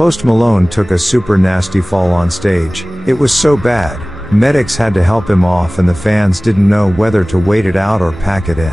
Post Malone took a super nasty fall on stage. It was so bad, medics had to help him off and the fans didn't know whether to wait it out or pack it in.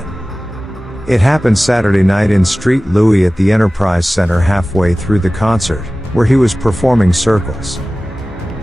It happened Saturday night in Street Louis at the Enterprise Center halfway through the concert, where he was performing circles.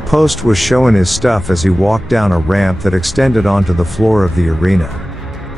Post was showing his stuff as he walked down a ramp that extended onto the floor of the arena.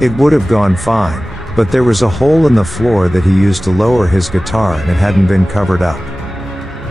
It would have gone fine, but there was a hole in the floor that he used to lower his guitar and it hadn't been covered up.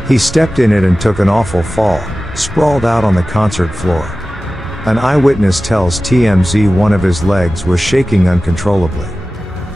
He stepped in it and took an awful fall, sprawled out on the concert floor. An eyewitness tells TMZ one of his legs was shaking uncontrollably.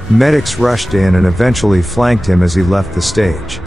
Medics rushed in and eventually flanked him as he left the stage.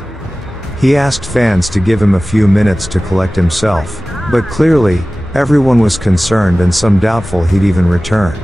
He asked fans to give him a few minutes to collect himself, but clearly, everyone was concerned and some doubtful he'd even return.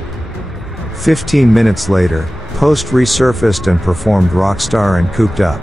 15 minutes later, Post resurfaced and performed Rockstar and Cooped Up.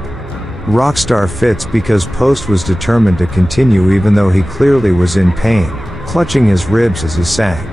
Rockstar fits because Post was determined to continue even though he clearly was in pain, clutching his ribs as he sang.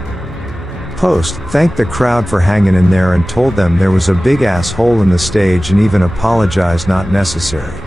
Post thanked the crowd for hanging in there and told them there was a big ass hole in the stage and even apologized not necessary.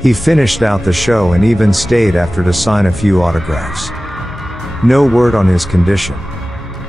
He finished out the show and even stayed after to sign a few autographs. No word on his condition.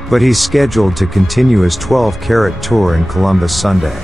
But he's scheduled to continue his 12 carat tour in Columbus Sunday.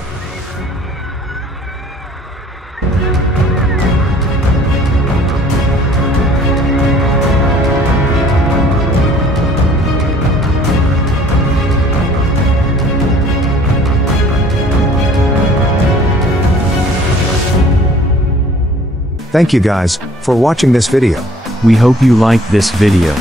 Thank you guys for watching this video. We hope you liked this video.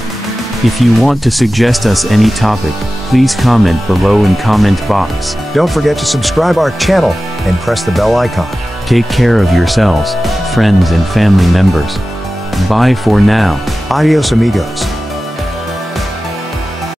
If you want to suggest us any topic, please comment below in comment box. Don't forget to subscribe our channel and press the bell icon. Take care of yourselves, friends and family members. Bye for now. Adios amigos.